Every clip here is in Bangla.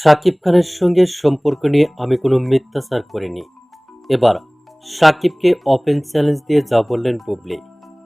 শাকিব খানের সঙ্গে সম্পর্ক নিয়ে আমি কোনো মিথ্যাচার করিনি। এবার শাকিবকে ওপেন চ্যালেঞ্জ দিয়ে যা বললেন বুবলি,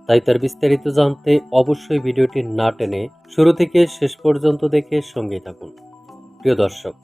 তাই তার বিস্তারিত জানতে অবশ্যই ভিডিওটি না টেনে শুরু থেকে শেষ পর্যন্ত দেখে সঙ্গে থাকুন। প্রিয় দর্শক,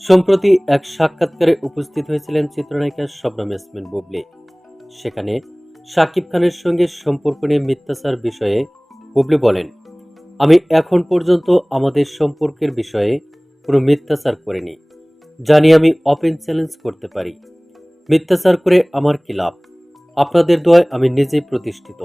সম্প্রতি এক সাক্ষাৎকারে উপস্থিত হয়েছিলেন চিত্রনায়িকা শবনম ইয়াসমিন বুবলি। সেখানে শাকিব খানের সঙ্গে সম্পর্ক নিয়ে মিথ্যাচার বিষয়ে বুবলি বলেন, আমি এখন পর্যন্ত আমাদের সম্পর্কের বিষয়ে কোনো মিথ্যাচার করিনি, জানি আমি ওপেন চ্যালেঞ্জ করতে পারি। মিথ্যাচার করে আমার কি লাভ? আপনাদের দোয়ায় আমি নিজেই প্রতিষ্ঠিত।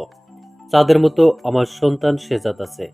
চাঁদের মতো আমার সন্তান সেজাত আছে।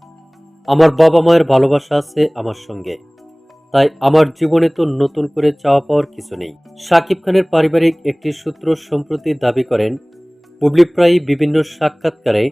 আমার বাবা মায়ের ভালোবাসা আছে আমার সঙ্গে। তাই আমার জীবনে তো নতুন করে চাওয়া পাওয়ার কিছু নেই। শাকিব খানের পারিবারিক একটি সূত্র সম্প্রতি দাবি করেন, বুবলি প্রায়ই বিভিন্ন সাক্ষাৎকারে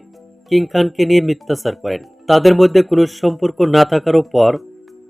কিং খানকে নিয়ে মিথ্যাচার করেন। তাদের মধ্যে কোনো সম্পর্ক না থাকারও পর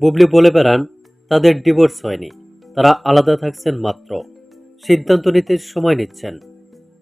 বুবলি বলে বেড়ান, তাদের ডিভোর্স হয়নি। তারা আলাদা থাকছেন মাত্র। সিদ্ধান্ত নিতে সময় নিচ্ছেন।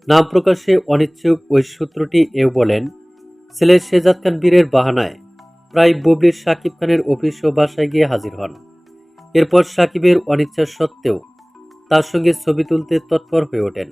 নাম প্রকাশে অনিচ্ছুক ওই সূত্রটি এও বলেন, ছেলে শেজাদ খান বীরের বাহানায়। প্রায় বুবলির সাকিব খানের অফিস ও বাসায় গিয়ে হাজির হন। এরপর সাকিবের অনিচ্ছা সত্ত্বেও তার সঙ্গে ছবি তুলতে তৎপর হয়ে ওঠেন।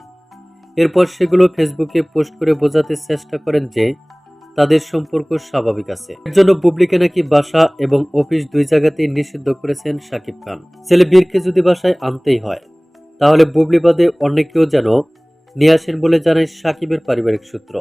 এরপর সেগুলো ফেসবুকে পোস্ট করে বোঝাতে চেষ্টা করেন যে তাদের সম্পর্ক স্বাভাবিক আছে। এর জন্য বুবলিকে নাকি বাসা এবং অফিস দুই জায়গাতেই নিষিদ্ধ করেছেন সাকিব খান। ছেলে বীরকে যদি বাসায় আনতেই হয়, তাহলে বুবলি বাদে অন্য কেউ যেন নিয়ে আসেন বলে জানায় সাকিবের পারিবারিক সূত্র।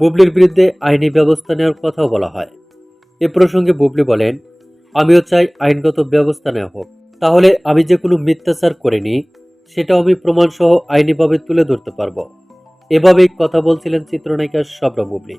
বুবলির বিরুদ্ধে আইনি ব্যবস্থা নেওয়ার কথাও বলা হয়। এ প্রসঙ্গে বুবলি বলেন, আমিও চাই আইনগত ব্যবস্থা নেওয়া হোক। তাহলে আমি যে কোনো মিথ্যাচার করিনি, সেটাও আমি প্রমাণসহ আইনিভাবে তুলে ধরতে পারব। এভাবেই কথা বলছিলেন চিত্রনায়িকা শবনম বুবলি।